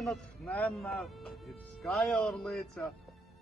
мною натхненна, гірська орлиця,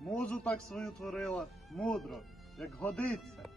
музу так свою творила, мудро, як годиться,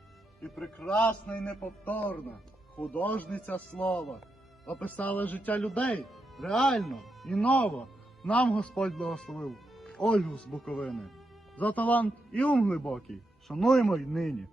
і прекрасна і неповторна, художниця слова, описала життя людей реально і ново. Нам Господь благословив Ольгу з Буковини. За талант і ум глибокий, шануємо й нині.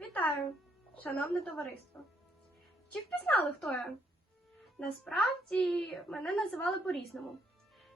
Вітаю, шановне товариство. Чи впізнали, хто я? Насправді мене називали по-різному.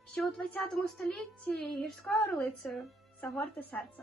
Ще у 20 столітті гірською орлицею Загорте серце,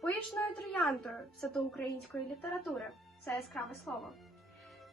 поїчною трояндою святоукраїнської літератури це яскраве слово.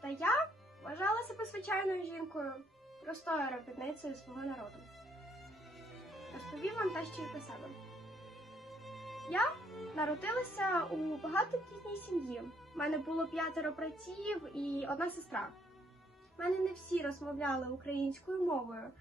Та я вважала себе звичайною жінкою, простою робітницею свого народу. Розповім вам те, що й про себе. Я Народилася у багатодітній сім'ї. У мене було п'ятеро братів і одна сестра. У мене не всі розмовляли українською мовою.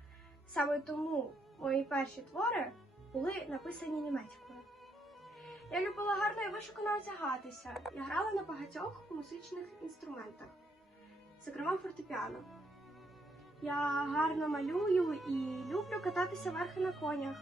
Саме тому мої перші твори були написані німецькою. Я любила гарно і вишукано одягатися. Я грала на багатьох музичних інструментах, зокрема фортепіано. Я гарно малюю і люблю кататися верхи на конях.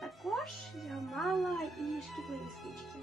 Також я мала і шкідливі свічки.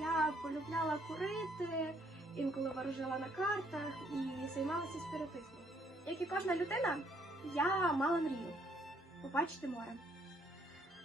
Я полюбляла курити, інколи ворожила на картах і займалася спіритизмом. Як і кожна людина, я мала мрію побачити море.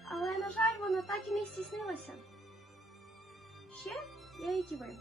Але, на жаль, воно так і не здійснилося. Ще я, як і ви,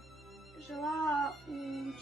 жила у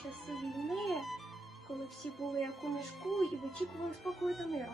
часи війни, коли всі були як у мішку і вичікували спокою та миру.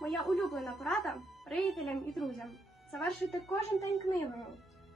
Моя улюблена порада приятелям і друзям. Завершуйте кожен день книгою.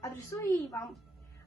Адресую її вам,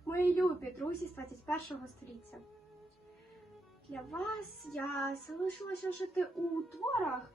мої любі друзі з 21 століття. Для вас я залишилася жити у творах,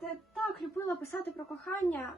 де так любила писати про кохання,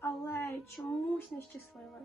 але чомусь нещаслива.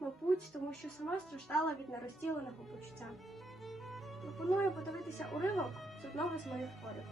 Мабуть, тому що сама страждала від нерозділеного почуття. Пропоную подивитися уривок з одного з моїх творів.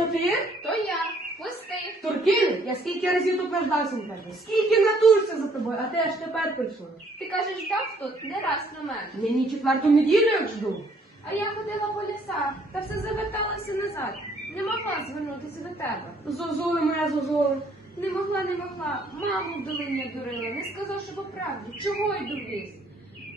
То ти? То я. Пусти. Туркини? Я скільки разів тут наждався на тебе? Скільки натужся за тобою, а ти аж тепер прийшла. Ти кажеш, ждав тут не раз на мене. Нині четверту неділю як жду. А я ходила по лісах та все заверталася назад. Не могла звернутися до тебе. Зозули моя зозули. Не могла, не могла. Маму в долині дурила, не сказавши по правді, чого йду в ліс.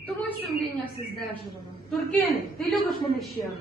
Тому й сумління все здержувало. Туркини, ти любиш мене щиро.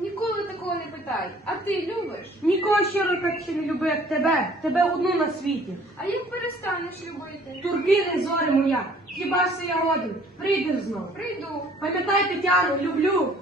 Ніколи такого не питай. А ти любиш? Нікого щиро так ще не люблю, як тебе. Тебе одну на світі. А як перестанеш любити? Турбіни, зоре моя. Хіба ж це я годен? Прийдеш знов. Прийду. Пам'ятай, Тетяну, люблю.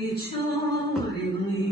Чарівниці,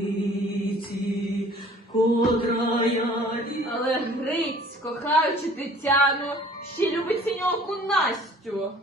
котра я Але Гриць, кохаючи Тетяну, ще любить синьоку Настю.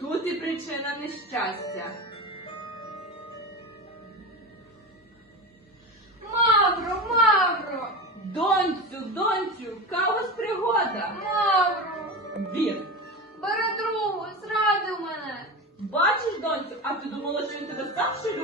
Тут і причина нещастя.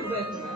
Любитиме?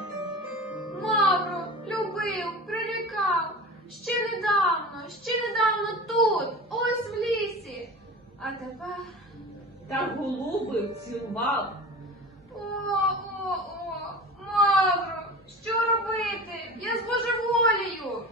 Мавро, любив, прирікав. Ще недавно, ще недавно тут, ось в лісі. А тепер. Та голубив, цілував. О, о, о, Мавро, що робити? Я з божеволію.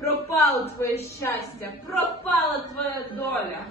Пропало твоє щастя, пропала твоя доля.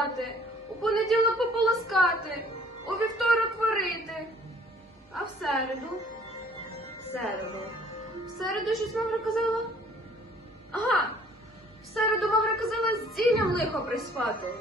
Зілля у понеділок пополоскати, у вівторок варити. А в середу? В середу. В середу щось Мавра казала? Ага, в середу Мавра казала з зіллям лихо приспати,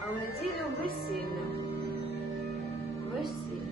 а в неділю весілля. Весілля.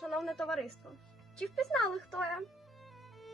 Шановне товариство, чи впізнали, хто я?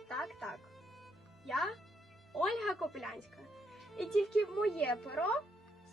Так, так. Я Ольга Копилянська. І тільки моє перо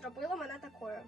зробило мене такою.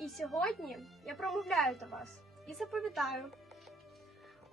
І сьогодні я промовляю до вас і заповідаю.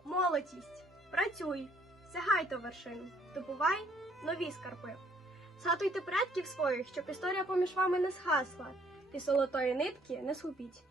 Молодість, працюй, сягай до вершин, добувай нові скарби. Згадуйте предків своїх, щоб історія поміж вами не згасла, і золотої нитки не згубіть.